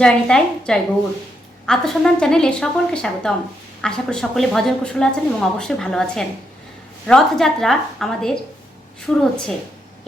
জয় নিতাই জয় গৌর। আত্মসন্ধান চ্যানেলে সকলকে স্বাগতম। আশা করি সকলে ভজন কুশল আছেন এবং অবশ্যই ভালো আছেন। রথযাত্রা আমাদের শুরু হচ্ছে।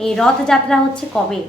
এই রথযাত্রা হচ্ছে কবে?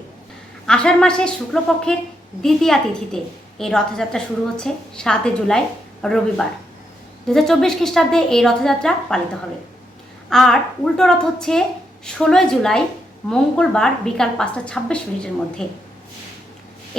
আষাঢ় মাসের শুক্লপক্ষের দ্বিতীয়া তিথিতে এই রথযাত্রা শুরু হচ্ছে সাতই জুলাই, রবিবার। দু হাজার চব্বিশ খ্রিস্টাব্দে এই রথযাত্রা পালিত হবে। আর উল্টো রথ হচ্ছে ষোলোই জুলাই, মঙ্গলবার বিকাল পাঁচটা ছাব্বিশ মিনিটের মধ্যে।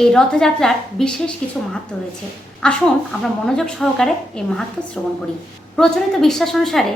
এই রথযাত্রার বিশেষ কিছু মাহাত্ম রয়েছে। আসুন আমরা মনোযোগ সহকারে এই মাহাত্ম শ্রবণ করি। প্রচলিত বিশ্বাস অনুসারে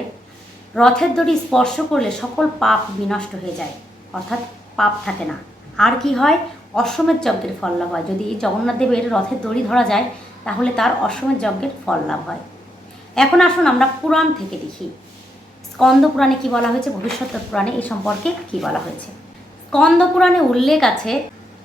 রথের দড়ি স্পর্শ করলে সকল পাপ বিনষ্ট হয়ে যায়। অর্থাৎ পাপ থাকে না। আর কি হয়? অশ্বমেধ যজ্ঞের ফল লাভ হয়। যদি জগন্নাথ দেবের রথের দড়ি ধরা যায়, তাহলে তার অশ্বমেধ যজ্ঞের ফল লাভ হয়। এখন আসুন আমরা পুরাণ থেকে দেখি। স্কন্দ পুরাণে কি বলা হয়েছে? ভবিষ্যৎ পুরাণে এই সম্পর্কে কি বলা হয়েছে? স্কন্দ পুরাণে উল্লেখ আছে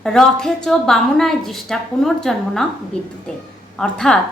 রথে চ বামনায় দৃষ্টা পুনর্জন্ম না বিদ্যুতে। অর্থাৎ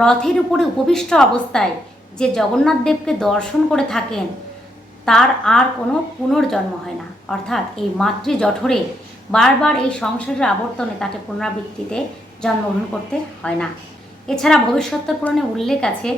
রথের উপরে উপবিষ্ট অবস্থায় যে জগন্নাথ দেবকে দর্শন করে থাকেন, তার আর কোনো পুনর্জন্ম হয় না। অর্থাৎ এই মাতৃ জঠরে বারবার এই সংসারের আবর্তনে তাকে পুনরাবৃত্তিতে জন্মগ্রহণ করতে হয় না। এছাড়া ভবিষ্যৎ পুরাণে উল্লেখ আছে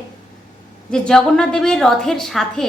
যে জগন্নাথ দেবের রথের সাথে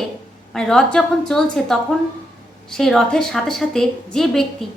মানে রথ যখন চলছে তখন সেই রথের সাথে সাথে যে ব্যক্তি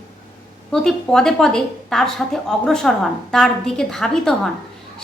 প্রতি পদে পদে তার সাথে অগ্রসর হন, তার দিকে ধাবিত হন।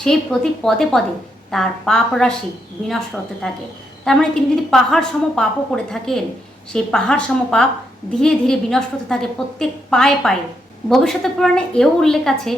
সেই প্রতি পদে পদে তার পাপ রাশি বিনষ্ট হতে থাকে। তার মানে তিনি যদি পাহাড় সম পাপও করে থাকেন, সেই পাহাড় সম পাপ ধীরে ধীরে বিনষ্ট হতে থাকে প্রত্যেক পায়ে পায়ে। ভবিষ্যতে পুরাণে এও উল্লেখ আছে,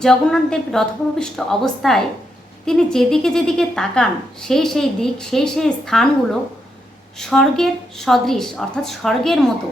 জগন্নাথ দেব রথপ্রবিষ্ট অবস্থায় তিনি যেদিকে যেদিকে তাকান, সেই সেই দিক, সেই সেই স্থানগুলো স্বর্গের সদৃশ অর্থাৎ স্বর্গের মতো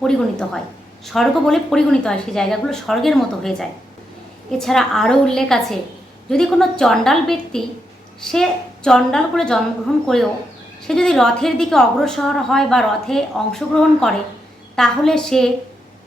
পরিগণিত হয়। স্বর্গ বলে পরিগণিত হয়, সেই জায়গাগুলো স্বর্গের মতো হয়ে যায়। এছাড়া আরও উল্লেখ আছে, যদি কোনো চণ্ডাল ব্যক্তি, সে চণ্ডাল করে জন্মগ্রহণ করেও, সে যদি রথের দিকে অগ্রসর হয় বা রথে অংশগ্রহণ করে, তাহলে সে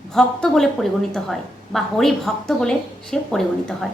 ভক্ত বলে পরিগণিত হয় বা হরি ভক্ত বলে সে পরিগণিত হয়।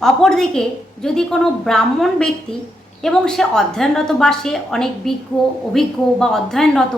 অপরদিকে, যদি কোনো ব্রাহ্মণ ব্যক্তি এবং সে অধ্যয়নরত বা সে অনেক বিজ্ঞ, অভিজ্ঞ বা অধ্যয়নরত,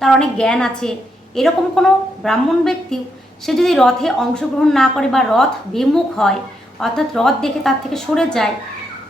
তার অনেক জ্ঞান আছে এরকম কোনো ব্রাহ্মণ ব্যক্তি, সে যদি রথে অংশগ্রহণ না করে বা রথ বিমুখ হয়, অর্থাৎ রথ দেখে তার থেকে সরে যায়,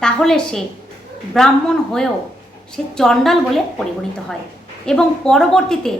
তাহলে সে ব্রাহ্মণ হয়েও সে চণ্ডাল বলে পরিগণিত হয় এবং পরবর্তীতে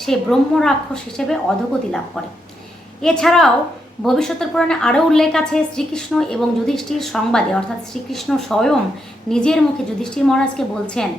সে ব্রহ্ম রাক্ষস হিসেবে অধগতি লাভ করে। এছাড়াও ভবিষ্যতের পুরাণে আরও উল্লেখ আছে শ্রীকৃষ্ণ এবং যুধিষ্ঠির সংবাদে, অর্থাৎ শ্রীকৃষ্ণ স্বয়ং নিজের মুখে যুধিষ্ঠির মহারাজকে বলছেন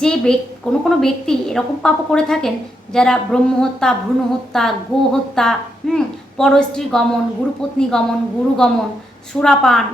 যে ব্যক, কোনো কোনো ব্যক্তি এরকম পাপ করে থাকেন যারা ব্রহ্মহত্যা ভ্রূণ হত্যা গো হত্যা, হুম, পরস্ত্রী গমন, গুরুপত্নী গমন, গুরু গমন, সুরাপান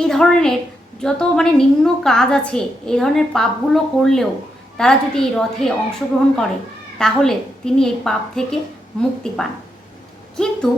এই ধরনের যত মানে নিম্ন কাজ আছে, এই ধরনের পাপগুলো করলেও তারা যদি এই রথে অংশগ্রহণ করে, তাহলে তিনি এই পাপ থেকে মুক্তি পান। কিন্তু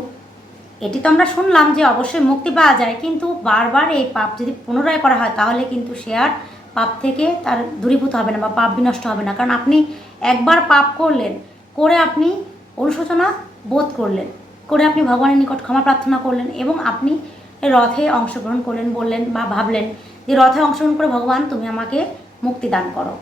এটি তো আমরা শুনলাম যে অবশ্যই মুক্তি পাওয়া যায়, কিন্তু বারবার এই পাপ যদি পুনরায় করা হয়, তাহলে কিন্তু সে আর পাপ থেকে তার দূরীভূত হবে না বা পাপ বিনষ্ট হবে না। কারণ আপনি একবার পাপ করলেন, করে আপনি অনুশোচনা বোধ করলেন, করে আপনি ভগবানের নিকট ক্ষমা প্রার্থনা করলেন এবং আপনি রথে অংশগ্রহণ করলেন, বললেন বা ভাবলেন যে রথে অংশগ্রহণ করে ভগবান, তুমি আমাকে মুক্তি দান করো।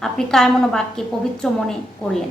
আপনি কায়মনো বাক্যে পবিত্র মনে করলেন।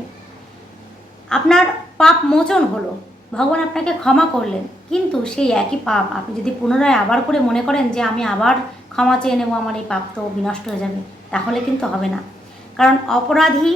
আপনার পাপ মোচন হলো। ভগবান আপনাকে ক্ষমা করলেন। কিন্তু সেই একই পাপ আপনি যদি পুনরায় আবার করে মনে করেন যে আমি আবার ক্ষমা চেয়ে নেব, আমার এই পাপ তো বিনষ্ট হয়ে যাবে, তাহলে কিন্তু হবে না। কারণ অপরাধী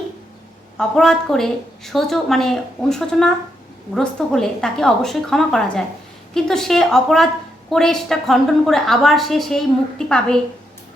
অপরাধ করে শোচ মানে অনুশোচনাগ্রস্ত হলে তাকে অবশ্যই ক্ষমা করা যায়। কিন্তু সে অপরাধ করে সেটা খণ্ডন করে আবার সে সেই মুক্তি পাবে,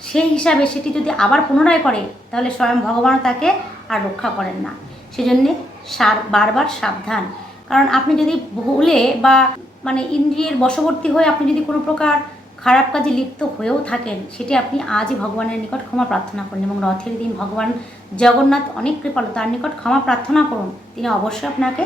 সেই হিসাবে সেটি যদি আবার পুনরায় করে, তাহলে স্বয়ং ভগবানও তাকে আর রক্ষা করেন না। সেজন্যে সার বারবার সাবধান। কারণ আপনি যদি ভুলে বা মানে ইন্দ্রিয়ের বশবর্তী হয়ে আপনি যদি কোনো প্রকার খারাপ কাজে লিপ্ত হয়েও থাকেন, সেটি আপনি আজই ভগবানের নিকট ক্ষমা প্রার্থনা করুন এবং রথের দিন ভগবান জগন্নাথ অনেক কৃপালু, তার নিকট ক্ষমা প্রার্থনা করুন। তিনি অবশ্যই আপনাকে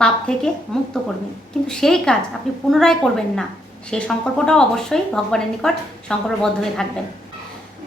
পাপ থেকে মুক্ত করবেন। কিন্তু সেই কাজ আপনি পুনরায় করবেন না। সেই সংকল্পটাও অবশ্যই ভগবানের নিকট সংকল্পবদ্ধ হয়ে থাকবেন।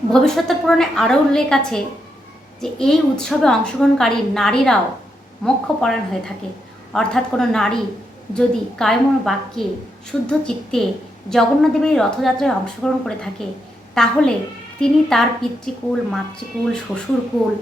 ভবিষ্যতের পুরাণে আরও উল্লেখ আছে যে, এই উৎসবে অংশগ্রহণকারী নারীরাও মোক্ষপরায়ণ হয়ে থাকে। অর্থাৎ কোনো নারী যদি কায়মন বাক্যে শুদ্ধ চিত্তে জগন্নাথদেবের রথযাত্রায় অংশগ্রহণ করে থাকে, তাহলে তিনি তার পিতৃকুল, মাতৃকুল, শ্বশুরকুল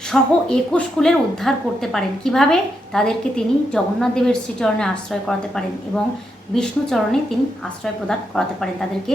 সহ একুশ কুলের উদ্ধার করতে পারেন। কীভাবে? তাদেরকে তিনি জগন্নাথদেবের শ্রীচরণে আশ্রয় করাতে পারেন এবং বিষ্ণুচরণে তিনি আশ্রয় প্রদান করাতে পারেন। তাদেরকে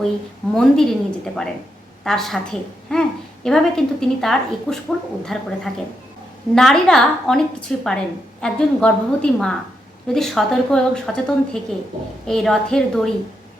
ওই মন্দিরে নিয়ে যেতে পারেন তার সাথে। হ্যাঁ? এভাবে কিন্তু তিনি তার একুশ কুল উদ্ধার করে থাকেন। নারীরা অনেক কিছুই পারেন। একজন গর্ভবতী মা যদি সতর্ক এবং সচেতন থেকে এই রথের দড়ি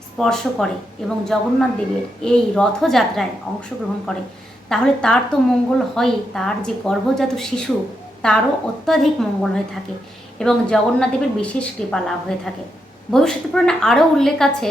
স্পর্শ করে এবং জগন্নাথ দেবের এই রথযাত্রায় অংশগ্রহণ করে, তাহলে তার তো মঙ্গল হয়ই। তার যে গর্ভজাত শিশু, তারও অত্যাধিক মঙ্গল হয়ে থাকে এবং জগন্নাথ দেবের বিশেষ কৃপা লাভ হয়ে থাকে। ভবিষ্যৎ পুরাণে আরও উল্লেখ আছে,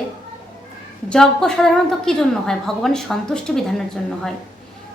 যজ্ঞ সাধারণত কী জন্য হয়? ভগবানের সন্তুষ্টি বিধানের জন্য হয়।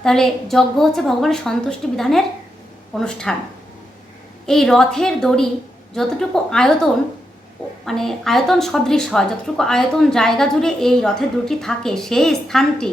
তাহলে যজ্ঞ হচ্ছে ভগবানের সন্তুষ্টি বিধানের অনুষ্ঠান। এই রথের দড়ি যতটুকু আয়তন মানে আয়তন সদৃশ হয়, যতটুকু আয়তন জায়গা জুড়ে এই রথের দড়িটি থাকে, সেই স্থানটি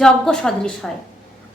যজ্ঞ সদৃশ হয়।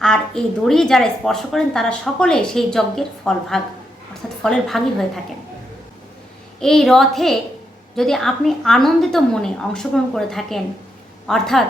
আর এই দড়ি যারা স্পর্শ করেন, তারা সকলে সেই যজ্ঞের ফলভাগ, অর্থাৎ ফলের ভাগই হয়ে থাকেন। এই রথে যদি আপনি আনন্দিত মনে অংশগ্রহণ করে থাকেন, অর্থাৎ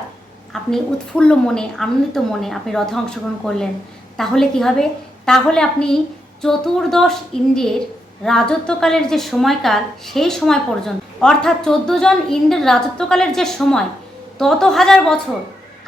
আপনি উৎফুল্ল মনে, আনন্দিত মনে আপনি রথে অংশগ্রহণ করলেন, তাহলে কি হবে? তাহলে আপনি চতুর্দশ ইন্দ্রের রাজত্বকালের যে সময়কাল, সেই সময় পর্যন্ত, অর্থাৎ চোদ্দ জন ইন্দ্রের রাজত্বকালের যে সময়, তত হাজার বছর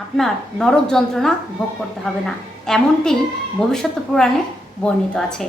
আপনার নরক যন্ত্রণা ভোগ করতে হবে না। এমনটি ভবিষ্যৎ পুরাণে বর্ণিত আছে।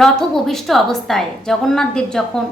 রথ উপবিষ্ট অবস্থায় জগন্নাথ দেব যখন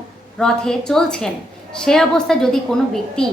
রথে চলছেন, সে অবস্থায় যদি কোনো ব্যক্তি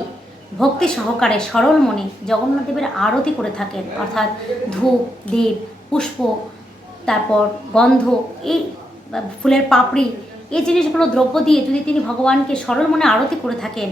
ভক্তি সহকারে সরল মনে জগন্নাথ দেবের আরতি করে থাকেন, অর্থাৎ ধূপ, দীপ, পুষ্প তারপর গন্ধ, এই ফুলের পাপড়ি, এই জিনিসগুলো দ্রব্য দিয়ে যদি তিনি ভগবানকে সরল মনে আরতি করে থাকেন,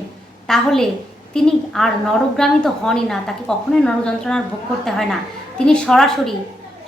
তাহলে তিনি আর নরগ্রামী তো হনই না, তাকে কখনোই নরযন্ত্রণার ভোগ করতে হয় না। তিনি সরাসরি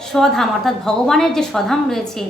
স্বধাম, অর্থাৎ ভগবানের যে স্বধাম রয়েছে,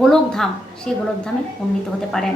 গোলকধাম, সেই গোলকধামে উন্নীত হতে পারেন।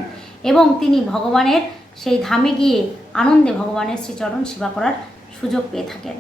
এবং তিনি ভগবানের সেই ধামে গিয়ে আনন্দে ভগবানের শ্রীচরণ সেবা করার সুযোগ পেয়ে থাকেন।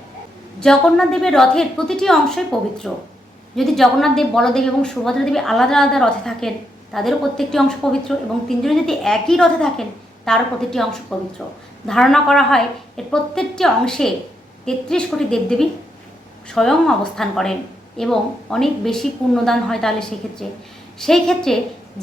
জগন্নাথ দেবের রথের প্রতিটি অংশই পবিত্র। যদি জগন্নাথ দেব, বলদেব এবং সুভদ্রা দেবী আলাদা আলাদা রথে থাকেন, তাদেরও প্রত্যেকটি অংশ পবিত্র এবং তিনজনে যদি একই রথে থাকেন, তারও প্রতিটি অংশ পবিত্র। ধারণা করা হয়, এর প্রত্যেকটি অংশে তেত্রিশ কোটি দেবদেবী স্বয়ং অবস্থান করেন এবং অনেক বেশি পুণ্যদান হয় তাহলে সেক্ষেত্রে। সেই ক্ষেত্রে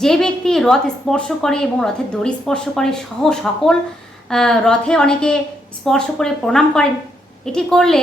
যে ব্যক্তি রথ স্পর্শ করে এবং রথের দড়ি স্পর্শ করে সহ সকল রথে অনেকে স্পর্শ করে প্রণাম করেন, এটি করলে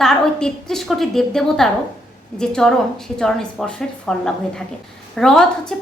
তার ওই তেত্রিশ কোটি দেবদেবতারও যে চরণ, সে চরণ স্পর্শের ফল লাভ হয়ে থাকে। রথ হচ্ছে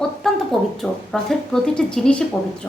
অত্যন্ত পবিত্র। রথের প্রতিটি জিনিসই পবিত্র।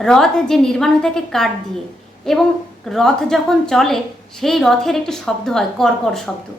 রথ যে নির্মাণ হয়ে থাকে কাঠ দিয়ে এবং রথ যখন চলে, সেই রথের একটি শব্দ হয়, কর্কর শব্দ।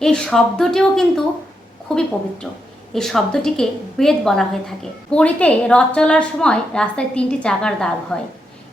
এই শব্দটিও কিন্তু খুবই পবিত্র। এই শব্দটিকে বেদ বলা হয়ে থাকে। পুরীতে রথ চলার সময় রাস্তায় তিনটি চাকার দাগ হয়।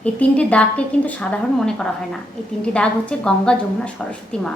এই তিনটি দাগকে কিন্তু সাধারণ মনে করা হয় না। এই তিনটি দাগ হচ্ছে গঙ্গা, যমুনা, সরস্বতী মা।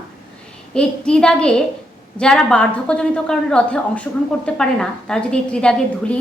এই ত্রিদাগে যারা বার্ধক্যজনিত কারণে রথে অংশগ্রহণ করতে পারে না, তারা যদি এই ত্রিদাগে ধুলি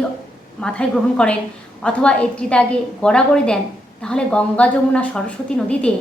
মাথায় গ্রহণ করেন অথবা এই ত্রিদাগে গড়াগড়ি দেন, তাহলে গঙ্গা, যমুনা, সরস্বতী নদীতে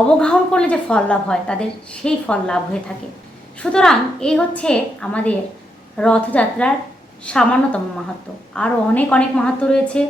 অবগাহন করলে যে ফল লাভ হয়, তাদের সেই ফল লাভ হয়ে থাকে। সুতরাং এই হচ্ছে আমাদের রথযাত্রার সামান্যতম মাহাত্ম। আরও অনেক অনেক মাহাত্ম রয়েছে,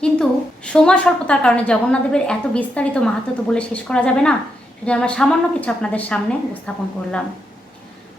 কিন্তু সময় স্বল্পতার কারণে জগন্নাথদেবের এত বিস্তারিত মাহাত্ম তো বলে শেষ করা যাবে না। শুধু আমরা সামান্য কিছু আপনাদের সামনে উপস্থাপন করলাম।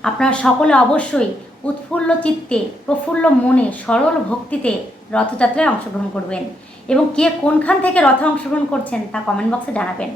আপনারা সকলে অবশ্যই উৎফুল্ল চিত্তে, প্রফুল্ল মনে, সরল ভক্তিতে রথযাত্রায় অংশগ্রহণ করবেন। এবং কে কোনখান থেকে রথে অংশগ্রহণ করছেন তা কমেন্ট বক্সে জানাবেন।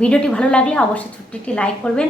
ভিডিওটি ভালো লাগলে অবশ্যই ছোট্ট একটি লাইক করবেন।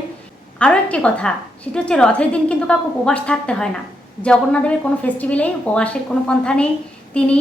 আরও একটি কথা, সেটি হচ্ছে রথের দিন কিন্তু কাউকে উপবাস থাকতে হয় না। জগন্নাথদেবের কোনো ফেস্টিভ্যালেই উপবাসের কোনো পন্থা নেই। তিনি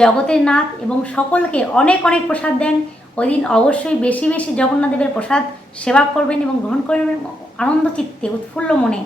জগতের নাথ এবং সকলকে অনেক অনেক প্রসাদ দেন। ওই দিন অবশ্যই বেশি বেশি জগন্নাথদেবের প্রসাদ সেবা করবেন এবং গ্রহণ করবেন আনন্দ চিত্তে, উৎফুল্ল মনে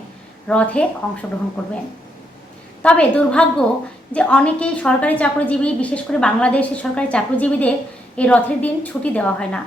রথে অংশগ্রহণ করবেন। তবে দুর্ভাগ্য যে অনেকেই সরকারি চাকরিজীবী, বিশেষ করে বাংলাদেশের সরকারি চাকরিজীবীদের এই রথের দিন ছুটি দেওয়া হয় না।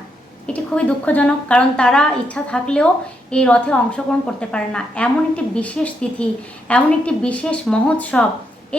এটি খুবই দুঃখজনক কারণ তারা ইচ্ছা থাকলেও এই রথে অংশগ্রহণ করতে পারে না। এমন একটি বিশেষ তিথি, এমন একটি বিশেষ মহোৎসব,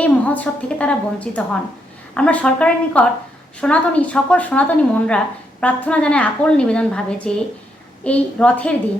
এই মহোৎসব থেকে তারা বঞ্চিত হন। আমরা সরকারের নিকট সনাতনী, সকল সনাতনী মনরা প্রার্থনা জানায় আকল নিবেদন ভাবে যে এই রথের দিন,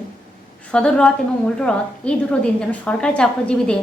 সদর রথ এবং উল্টো রথ, এই দুটো দিন যেন সরকারি চাকরিজীবীদের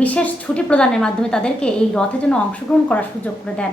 বিশেষ ছুটি প্রদানের মাধ্যমে তাদেরকে এই রথে যেন অংশগ্রহণ করার সুযোগ করে দেন।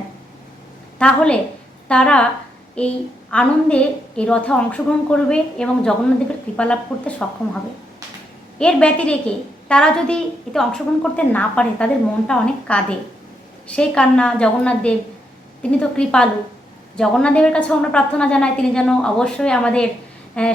তাহলে তারা এই আনন্দে এই রথে অংশগ্রহণ করবে এবং জগন্নাথদেবের কৃপা লাভ করতে সক্ষম হবে। এর ব্যতি রেখে তারা যদি এতে অংশগ্রহণ করতে না পারে, তাদের মনটা অনেক কাঁদে। সেই কান্না, জগন্নাথ দেব, তিনি তো কৃপালু জগন্নাথ দেবের কাছেও আমরা প্রার্থনা জানাই, তিনি যেন অবশ্যই আমাদের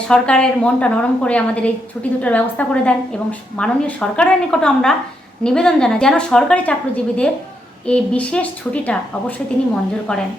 সরকারের মনটা নরম করে আমাদের এই ছুটি দুটোর ব্যবস্থা করে দেন এবং মাননীয় সরকারের নিকটও আমরা নিবেদন জানাই যেন সরকারি চাকরিজীবীদের এই বিশেষ ছুটিটা অবশ্যই তিনি মঞ্জুর করেন।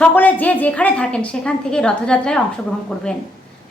সকলে যে যেখানে থাকেন সেখান থেকে রথযাত্রায় অংশগ্রহণ করবেন।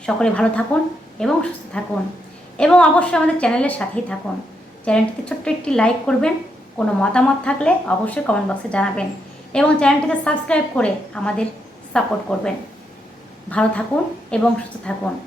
সকলে ভালো থাকুন এবং সুস্থ থাকুন এবং অবশ্যই আমাদের চ্যানেলের সাথেই থাকুন। চ্যানেলটিতে ছোট্ট একটি লাইক করবেন, কোনো মতামত থাকলে অবশ্যই কমেন্ট বক্সে জানাবেন। এবং চ্যানেলটিকে সাবস্ক্রাইব করে আমাদের সাপোর্ট করবেন। ভালো থাকুন এবং সুস্থ থাকুন।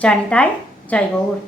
জানি তাই, জয় গৌর।